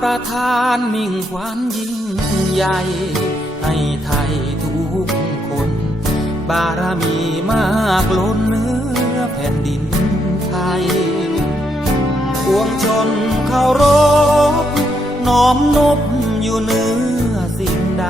ประทานมิ่งขวัญยิ่งใหญ่ ให้ไทยทุกคน บารมีมากล้นเนื้อแผ่นดินไทยปวงชนเคารพน้อมนบอยู่เนื้อสิ่งใด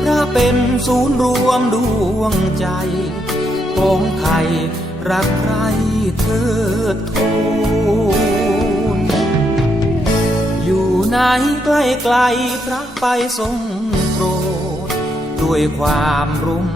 พระเป็นศูนย์รวมดวงใจของไทยรักใครเทิดทูน ไหนใกล้ไกลพระไปทรงโปรดด้วยความร่ม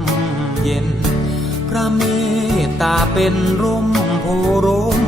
เย็น พระเมตตาเป็นร่มโพร่ม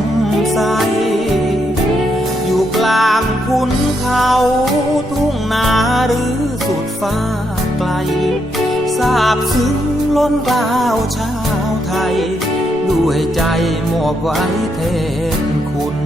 ใส อยู่กลางขุนเขาทุ่งนาหรือสุดฟ้าไกลทราบซึ้งล้นกล้าวชาวไทย ด้วยใจมอบไว้แทนคุณ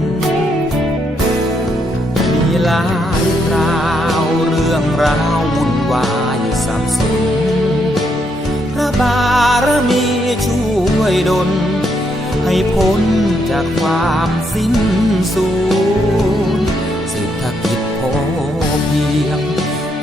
หลายคราวเรื่องราววุ่นวายสับสนพระบารมีช่วยดล ให้พ้นจากความสิ้นสูญเศรษฐกิจพอเพียง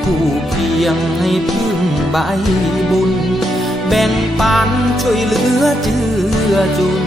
คู่เคียงให้พึ่งใบบุญ แบ่งปันช่วยเหลือเจือจุน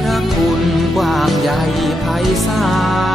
พระคุณกว้างใหญ่ไพศาล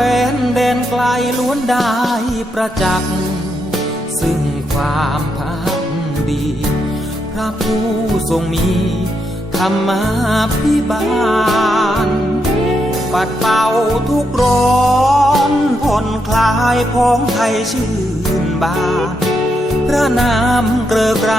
วนแดนไกลล้วนได้ประจักษ์ซึ่งความพักดี พระผู้ทรงมีธรรมาพิบาล ปัดเป่าทุกร้อนผ่อนคลายพ้องไทยชื่นบานพระนามเกริกไร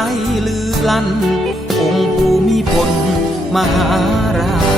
ลือลั่น องค์ภูมิพลมหาราช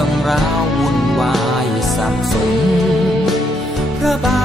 รื่องราววุ่นวายสับสน พระบา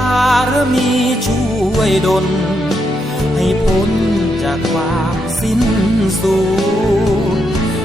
รมีช่วยดล ให้พ้นจากความสิ้นสูญ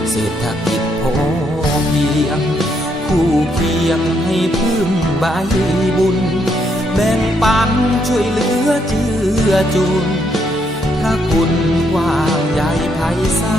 เศรษฐกิจพอเพียง คู่เคียงให้พึ่งใบบุญ แบ่งปันช่วยเหลือเจือจุนพระคุณกว้างใหญ่ไพศาล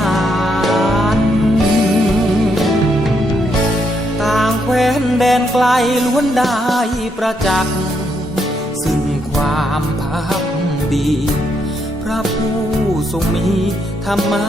แดนไกลล้วนได้ประจักษ์ซึ่งความพักดี พระผู้ทรงมีธรรมา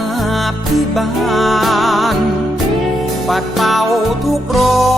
พิบาล ปัดเป่าทุกร้อ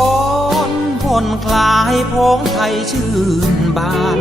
นผ่อนคลายพ้องไทยชื่นบาน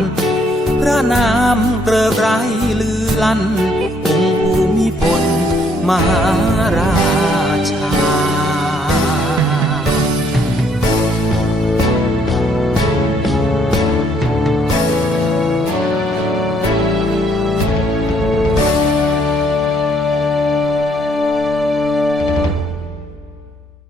พระนามเกริกไรลือลั่นองค์ภูมิพลมหารา